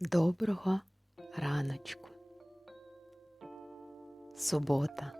Доброго раночку. Субота,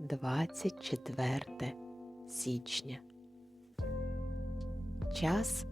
24 січня. Час,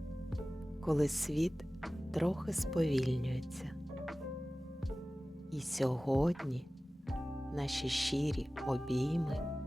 коли світ трохи сповільнюється. І сьогодні наші щирі обійми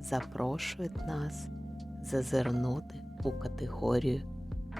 запрошують нас зазирнути у категорію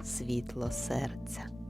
світло серця.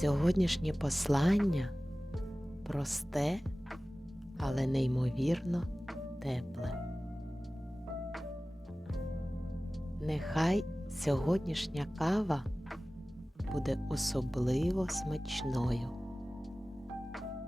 Сьогоднішнє послання просте, але неймовірно тепле. Нехай сьогоднішня кава буде особливо смачною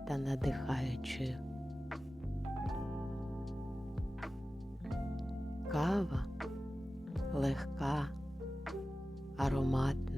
та надихаючою. Кава легка, ароматна.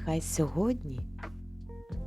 Нехай сьогодні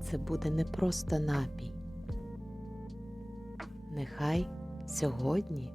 це буде не просто напій. Нехай сьогодні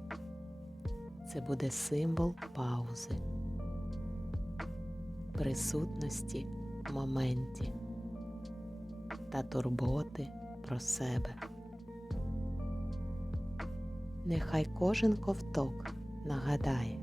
це буде символ паузи, присутності в моменті та турботи про себе. Нехай кожен ковток нагадає,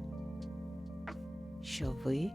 що ви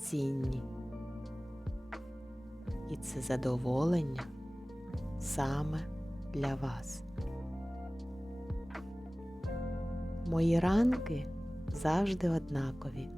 цінні і це задоволення саме для вас. Мої ранки завжди однакові.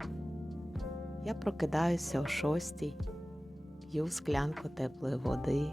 Я прокидаюся о шостій, п'ю склянку теплої води.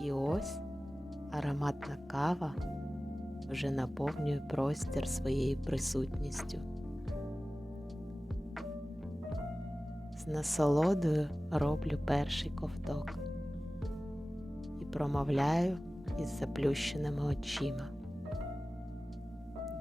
І ось ароматна кава вже наповнює простір своєю присутністю. Насолодою роблю перший ковток і промовляю із заплющеними очима.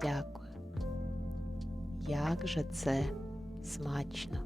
Дякую. Як же це смачно.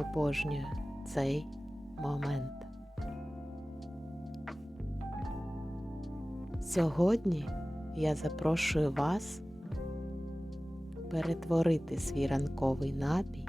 Обожнюю цей момент. Сьогодні я запрошую вас перетворити свій ранковий напій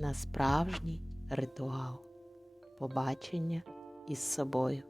на справжній ритуал побачення із собою.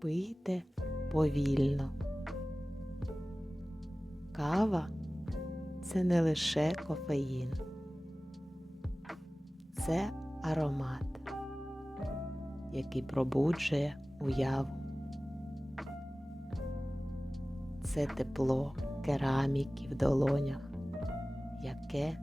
Пийте повільно. Кава це не лише кофеїн, це аромат, який пробуджує уяву. Це тепло кераміки в долонях, яке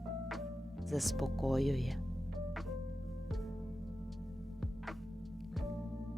заспокоює.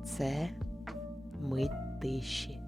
Це мить тиші,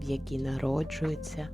в якій народжуються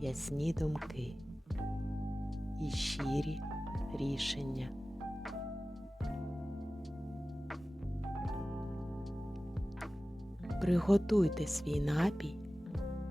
ясні думки і щирі рішення. Приготуйте свій напій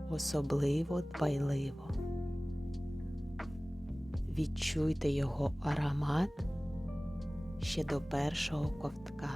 особливо дбайливо. Відчуйте його аромат ще до першого ковтка.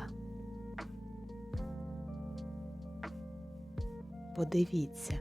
Подивіться,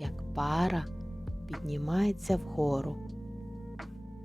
як пара піднімається вгору,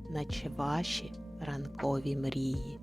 наче ваші ранкові мрії.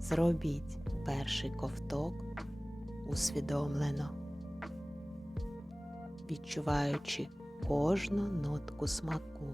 Зробіть перший ковток усвідомлено, відчуваючи кожну нотку смаку.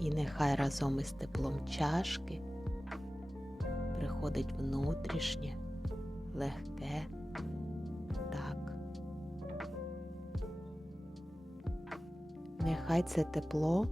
І нехай разом із теплом чашки приходить внутрішнє, легке так. Нехай це тепло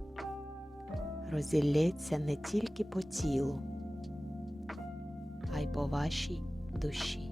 розілється не тільки по тілу, по вашій душі.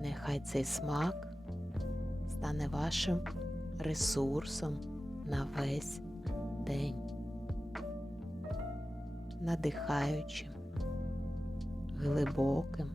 Нехай цей смак стане вашим ресурсом на весь день, надихаючим, глибоким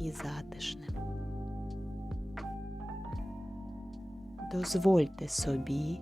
і затишним. Дозвольте собі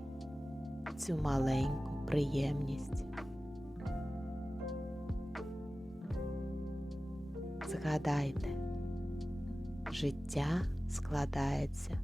цю маленьку приємність. Згадайте, життя складається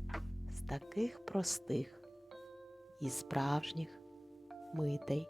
з таких простих і справжніх митей.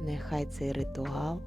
Нехай цей ритуал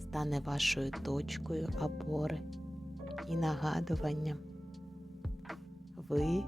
стане вашою точкою опори і нагадуванням. Ви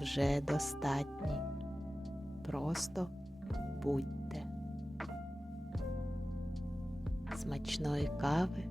вже достатні. Просто будьте. Смачної кави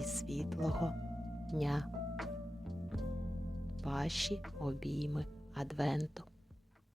і світлого дня. Ваші обійми Адвенту.